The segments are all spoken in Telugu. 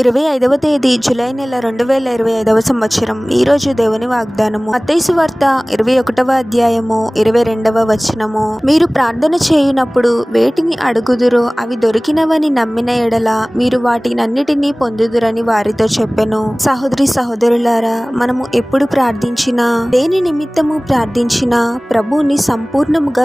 ఇరవై ఐదవ తేదీ జూలై నెల రెండు వేల ఇరవై ఐదవ సంవత్సరం. ఈరోజు దేవుని వాగ్దానము. అత్తైసు వార్త ఇరవై ఒకటవ అధ్యాయము ఇరవై రెండవ వచనము. మీరు ప్రార్థన చేయునప్పుడు వేటిని అడుగుదురు అవి దొరికినవని నమ్మిన ఎడల మీరు వాటినన్నిటినీ పొందుదురని వారితో చెప్పెను. సహోదరి సహోదరులారా మనము ఎప్పుడు ప్రార్థించినా దేని నిమిత్తము ప్రార్థించినా ప్రభువుని సంపూర్ణముగా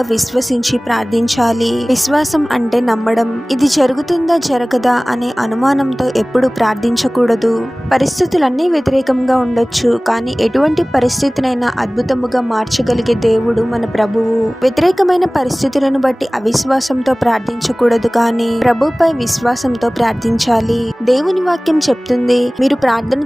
విశ్వసించి ప్రార్థించాలి. విశ్వాసం అంటే నమ్మడం. ఇది జరుగుతుందా జరగదా అనే అనుమానంతో ఎప్పుడు ప్రార్థించకూడదు. పరిస్థితులన్నీ వ్యతిరేకంగా ఉండొచ్చు కానీ ఎటువంటి పరిస్థితినైనా అద్భుతముగా మార్చగలిగే దేవుడు మన ప్రభువు. వ్యతిరేకమైన పరిస్థితులను బట్టి అవిశ్వాసంతో ప్రార్థించకూడదు కానీ ప్రభుపై విశ్వాసంతో ప్రార్థించాలి. దేవుని వాక్యం చెప్తుంది మీరు ప్రార్థన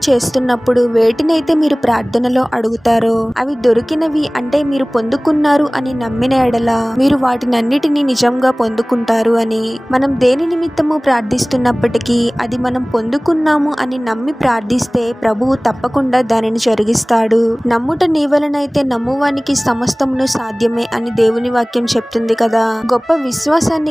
చేస్తున్నప్పుడు వేటినైతే మీరు ప్రార్థనలో అడుగుతారో అవి దొరికినవి అంటే మీరు పొందుకున్నారు అని నమ్మిన ఎడల మీరు వాటినన్నిటినీ నిజంగా పొందుకుంటారు అని. మనం దేని నిమిత్తము ప్రార్థిస్తున్నప్పటికీ అది మనం పొందు పొందుకున్నాము అని నమ్మి ప్రార్థిస్తే ప్రభువు తప్పకుండా దానిని జరిగిస్తాడు. నమ్ముట నీవలనైతే నమ్మువానికి సమస్తమును సాధ్యమే అని దేవుని వాక్యం చెప్తుంది కదా. గొప్ప విశ్వాసాన్ని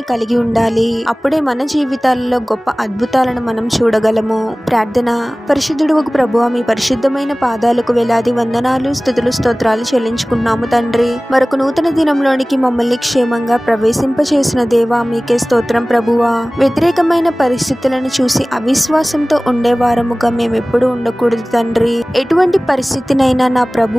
కలిగి ఉండాలి. అప్పుడే మన జీవితాలలో గొప్ప అద్భుతాలను మనం చూడగలము. ప్రార్థన. పరిశుద్ధుడు ఒక ప్రభు మీ పరిశుద్ధమైన పాదాలకు వేలాది వందనాలు స్థుతులు స్తోత్రాలు చెల్లించుకున్నాము తండ్రి. మరొక నూతన దినంలోనికి మమ్మల్ని క్షేమంగా ప్రవేశింపచేసిన దేవా మీకే స్తోత్రం ప్రభువా. వ్యతిరేకమైన పరిస్థితులను చూసి అవిశ్వాసం అవిశ్వాసంతో ఉండేవారముగా మేము ఎప్పుడు ఉండకూడదు తండ్రి. ఎటువంటి పరిస్థితినైనా నా ప్రభు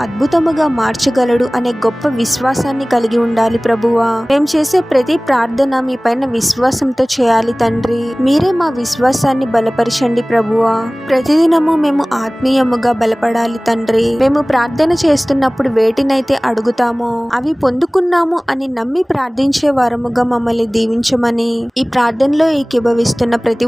అద్భుతముగా మార్చగలడు అనే గొప్ప విశ్వాసాన్ని కలిగి ఉండాలి ప్రభువా. మేము చేసే ప్రతి ప్రార్థన మీ పైన విశ్వాసంతో చేయాలి తండ్రి. మీరే మా విశ్వాసాన్ని బలపరచండి ప్రభువా. ప్రతిదినము మేము ఆత్మీయముగా బలపడాలి తండ్రి. మేము ప్రార్థన చేస్తున్నప్పుడు వేటినైతే అడుగుతామో అవి పొందుకున్నాము అని నమ్మి ప్రార్థించే వారముగా మమ్మల్ని దీవించమని. ఈ ప్రార్థనలో ఏకీభవిస్తున్న ప్రతి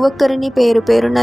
ఒక్కరిని పేరు పేరున